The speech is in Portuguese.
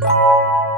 Música